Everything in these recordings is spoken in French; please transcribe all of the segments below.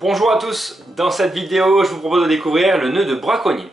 Bonjour à tous, dans cette vidéo je vous propose de découvrir le nœud de braconnier.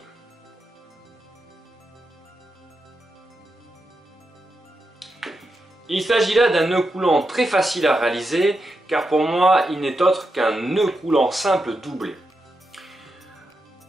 Il s'agit là d'un nœud coulant très facile à réaliser car pour moi il n'est autre qu'un nœud coulant simple doublé.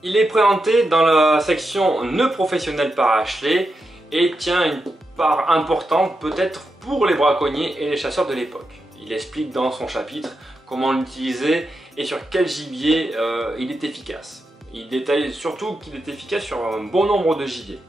Il est présenté dans la section nœud professionnel par Ashley et tient une part importante peut-être pour les braconniers et les chasseurs de l'époque. Il explique dans son chapitre comment l'utiliser et sur quel gibier euh, il est efficace. Il détaille surtout qu'il est efficace sur un bon nombre de gibiers.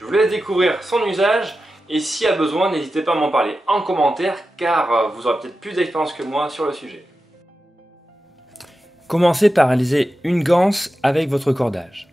Je vous laisse découvrir son usage et y a besoin, n'hésitez pas à m'en parler en commentaire car euh, vous aurez peut-être plus d'expérience que moi sur le sujet. Commencez par réaliser une ganse avec votre cordage.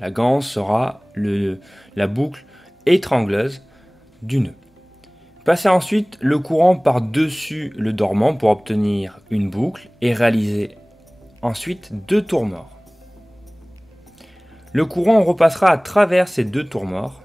La ganse sera le, la boucle étrangleuse du nœud. Passez ensuite le courant par-dessus le dormant pour obtenir une boucle et réaliser ensuite deux tours morts. Le courant repassera à travers ces deux tours morts,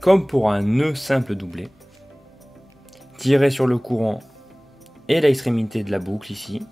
comme pour un nœud simple doublé. Tirez sur le courant et l'extrémité de la boucle ici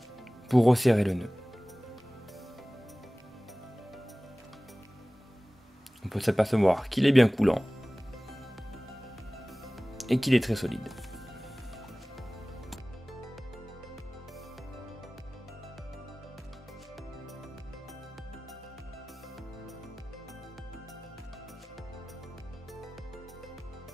pour resserrer le nœud. On peut s'apercevoir qu'il est bien coulant et qu'il est très solide.